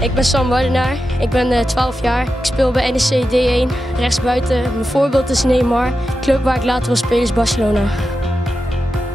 Ik ben Sam Wardenaar, ik ben eh, 12 jaar. Ik speel bij NEC D1, rechtsbuiten. Mijn voorbeeld is Neymar. De club waar ik later wil spelen is Barcelona.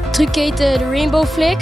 De truc heet eh, de Rainbow Flick.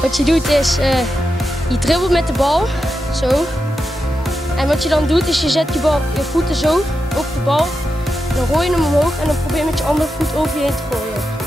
Wat je doet is, uh, je dribbelt met de bal, zo. En wat je dan doet is, je zet je, bal, je voeten zo op de bal. Dan gooi je hem omhoog en dan probeer je met je andere voet over je heen te gooien.